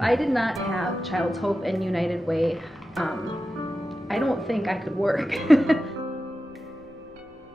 I did not have Child's Hope and United Way, um, I don't think I could work.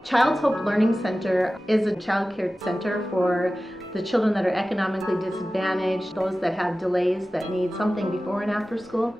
Child's Hope Learning Center is a child care center for the children that are economically disadvantaged, those that have delays that need something before and after school.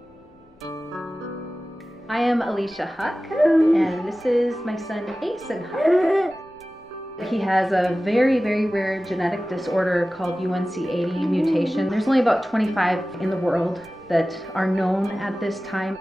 I am Alicia Huck, and this is my son Asen Huck. He has a very, very rare genetic disorder called UNC80 mutation. There's only about 25 in the world that are known at this time.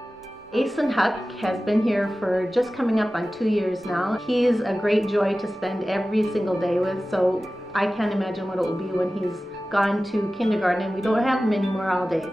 Asen Huck has been here for just coming up on two years now. He's a great joy to spend every single day with, so I can't imagine what it will be when he's gone to kindergarten and we don't have him anymore all day.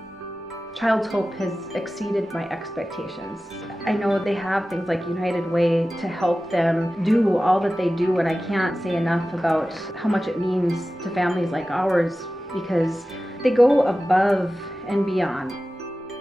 Child's Hope has exceeded my expectations. I know they have things like United Way to help them do all that they do, and I can't say enough about how much it means to families like ours because they go above and beyond.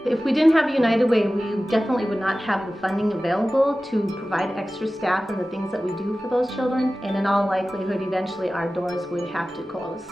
If we didn't have United Way, we definitely would not have the funding available to provide extra staff and the things that we do for those children. And in all likelihood, eventually our doors would have to close.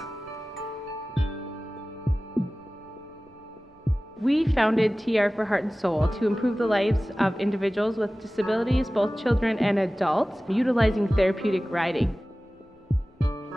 We founded TR for Heart and Soul to improve the lives of individuals with disabilities, both children and adults, utilizing therapeutic riding.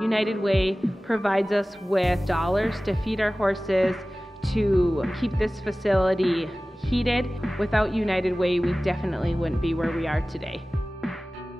United Way provides us with dollars to feed our horses, to keep this facility heated. Without United Way, we definitely wouldn't be where we are today.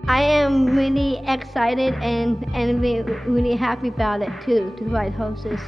I am really excited and, and really happy about it too, to ride horses.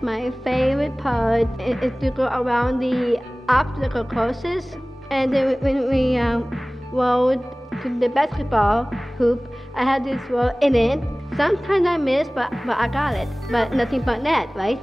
My favorite part is to go around the obstacle courses and then when we um, rode to the basketball hoop, I had this roll in it. Sometimes I miss, but, but I got it. But nothing but net, right?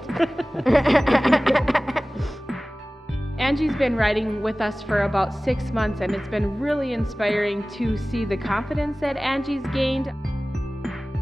Angie's been riding with us for about six months, and it's been really inspiring to see the confidence that Angie's gained.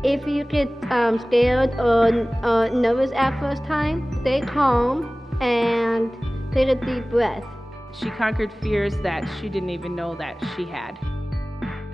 If you get um, scared or uh, nervous at first time, stay calm and take a deep breath. She conquered fears that she didn't even know that she had.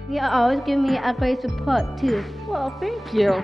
You always give me a great support too. Well, thank you.